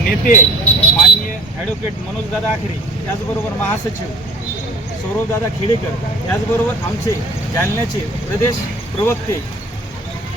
नेते माननीय ॲडव्होकेट मनोजदादा आखरे त्याचबरोबर महासचिव सौरभदादा खेडेकर त्याचबरोबर आमचे जालन्याचे प्रदेश प्रवक्ते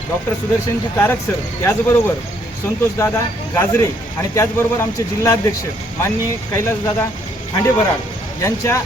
डॉक्टर सुदर्शनजी तारक सर त्याचबरोबर संतोषदादा गाजरे आणि त्याचबरोबर आमचे जिल्हाध्यक्ष माननीय कैलासदादा खांडेबराड यांच्या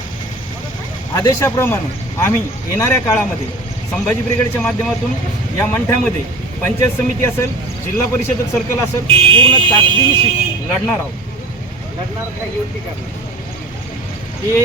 आदेशाप्रमाणे आम्ही येणाऱ्या काळामध्ये संभाजी ब्रिगेडच्या माध्यमातून या मंठ्यामध्ये पंचायत समिती असेल जिल्हा परिषद सर्कल असेल पूर्ण ताकदीनिशी लढणार आहोत. लढणार का युती करणार? ते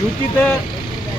युती तर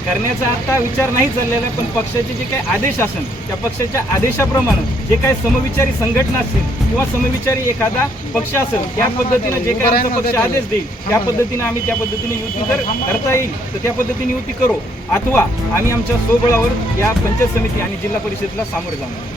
करण्याचा आता विचार नाही चाललेला आहे, पण पक्षाचे जे काही आदेश असेल त्या पक्षाच्या आदेशाप्रमाणे जे काही समविचारी संघटना असेल किंवा समविचारी एखादा पक्ष असेल त्या पद्धतीने जे काही आमचा पक्ष आदेश देईल त्या पद्धतीने आम्ही त्या पद्धतीने युती जर करता येईल तर त्या पद्धतीने युती करू अथवा आम्ही आमच्या स्वबळावर या पंचायत समिती आणि जिल्हा परिषदेला सामोरे जाणार.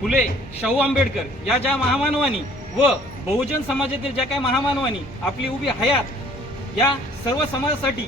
फुले शाहू आंबेडकर या ज्या महामानवानी व बहुजन समाजातील ज्या काही महामानवानी आपली उभी हयात या सर्व समाजासाठी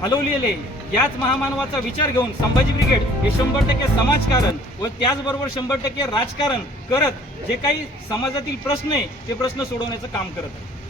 घालवलेले याच महामानवाचा विचार घेऊन संभाजी ब्रिगेड हे शंभर टक्के समाजकारण व त्याचबरोबर शंभर टक्के राजकारण करत जे काही समाजातील प्रश्न आहे ते प्रश्न सोडवण्याचं काम करत आहे.